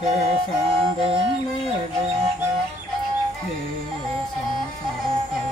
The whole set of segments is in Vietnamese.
thế sang đến lê về thế sang sang về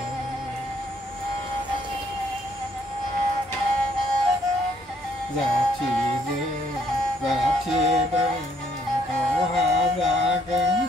giá trị về giá trị về hà giá cánh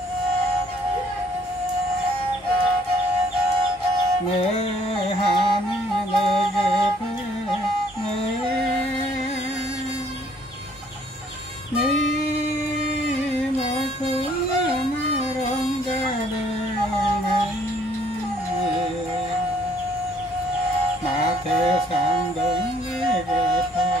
thế sang đến như về ta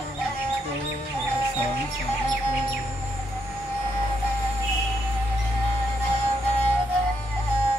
về sáng sáng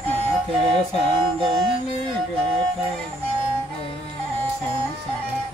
mà thế sang đến như về ta về sáng sáng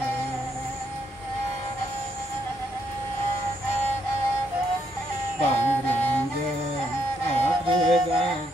bằng đường đường ở thế gian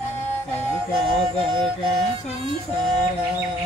ở cả đời cả sáng sáng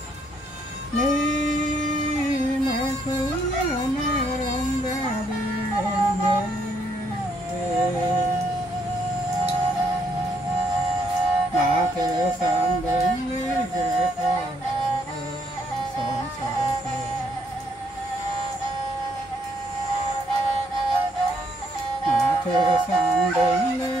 这个房呢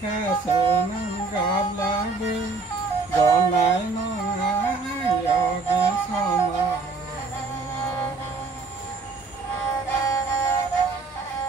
khe sự nâng gặp lá đi gọn lại nó ngã dò cái sao mà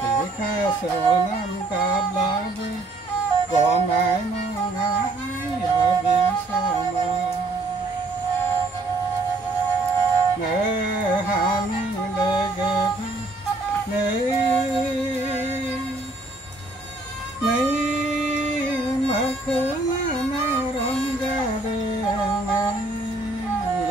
chỉ khe sự nâng gặp